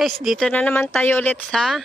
guys, dito na naman tayo ulit sa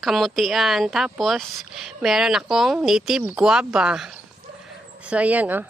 kamutian. Tapos, meron akong native guava. So, ayan oh.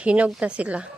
Hinog na sila.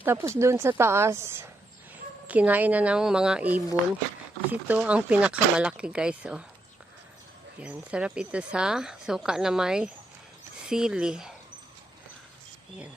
Tapos doon sa taas, kinain na ng mga ibon. Ito ang pinakamalaki guys oh. Yan, sarap ito sa suka na may sili. Yan.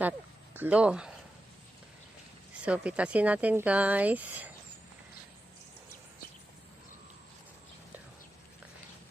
Tatlo. So, pitasin natin guys.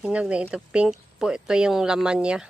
Hinog na ito. Pink po. Ito yung laman niya.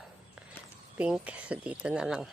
Pink. So, dito na lang.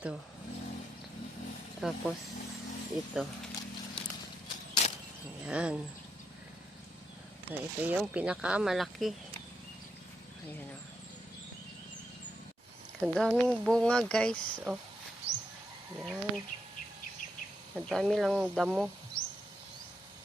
Ito. Tapos, ito. Ayan. Na ito yung pinakamalaki. Ayan o. Ang daming bunga guys. Oh. Ayan. Ang lang damo.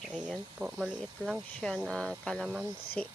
Ayan po. Maliit lang siya na kalamansi.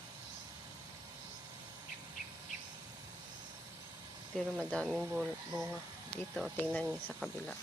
Pero madaming bu- bunga. Dito, tingnan niyo sa kabila.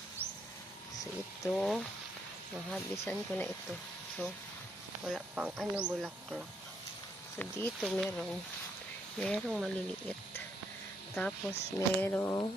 So, ito, nahabisan ko na ito. So, wala pang ano, bulaklak. So, dito meron, merong maliliit. Tapos, merong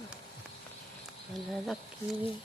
malalaki.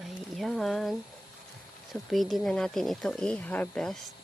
Ayan. So, pwede na natin ito i-harvest.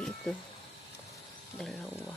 dito dalawa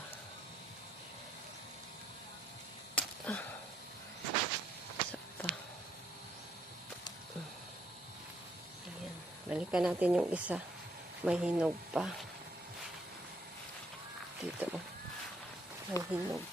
ah isa pa ayan balikan natin yung isa may hinog pa dito oh may hinog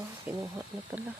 oh kinuha na pala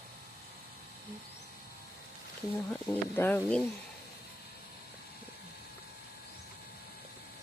kinuha ni Darwin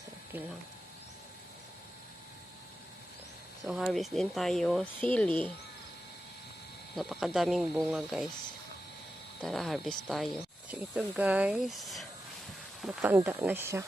so okay lang So, harvest din tayo sili. Napakadaming bunga, guys. Tara, harvest tayo. So, ito, guys. Matanda na siya.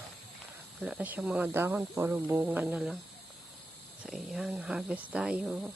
Wala na siya mga dahon. Puro bunga na lang. So, ayan. Harvest tayo.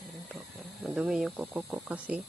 Ayan po. Madumi yung kuko ko kasi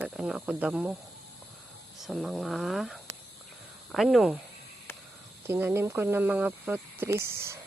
nag-ano ako damo sa mga ano tinanim ko ng mga fruit trees.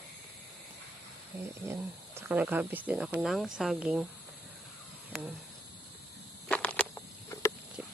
Ayan. Saka nag-harvest din ako ng saging. Ayan.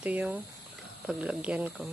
Ito yung paglagyan ko.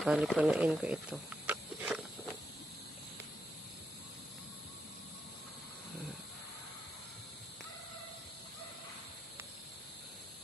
Bali ko ito.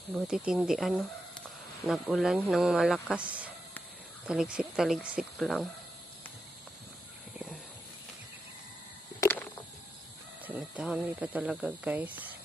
Buti tindi ano. Nag-ulan ng malakas. Taligsik-taligsik lang. So, madami pa talaga, guys.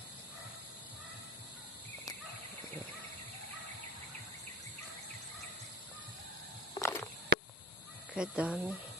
Kadami.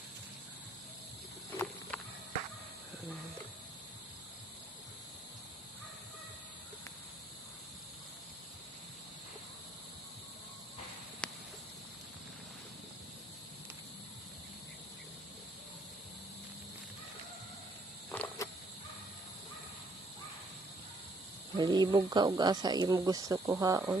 Malibog ka og asa imo gusto ko haon.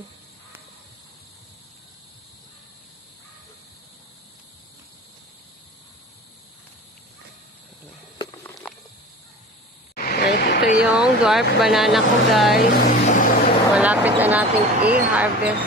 Guys, ito yung dwarf banana ko guys. Malapit na nating i-harvest.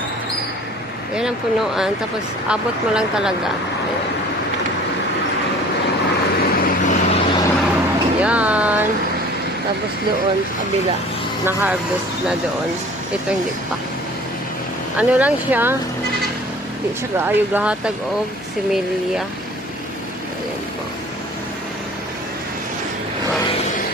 Yan ang punuan. Tapos abot mo lang talaga. Ayan. Yan. Tapos doon, sa kabila, na-harvest na doon. Ito hindi pa. Ano lang siya, hindi siya kaayo gahatag o similya. Ayan po.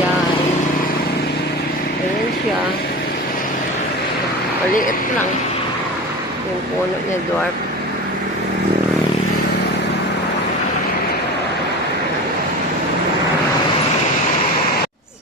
Yan. Ayan siya. Maliit lang. Yung puno niya dwarf.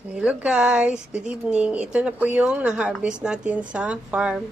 So, hello guys, good evening. Ito na po yung na-harvest natin sa farm.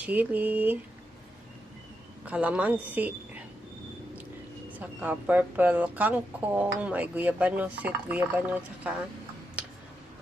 Chili, calamansi, saka purple kangkong, may guyabano, sweet guyabano, saka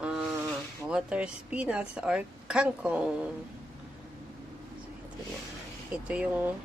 ah, water spinach or kangkong. So, ito, na. ito yung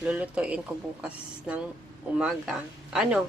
lulutuin ko bukas ng umaga. Ano?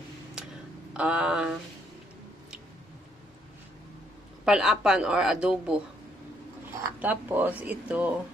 Ah, palapan or adobo. Tapos, ito,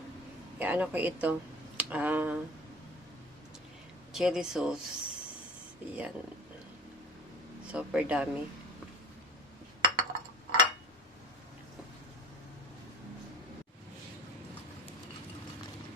eh, ano ko ito? Ah, chili sauce. Yan. Super dami.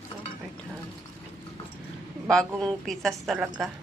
Super dami. Bagong pitas talaga.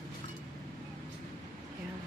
Yan.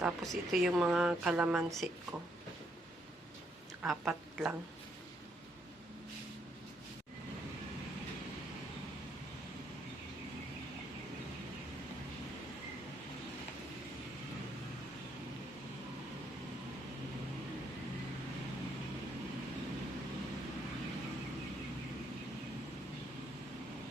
Tapos ito yung mga kalamansi ko. Apat lang.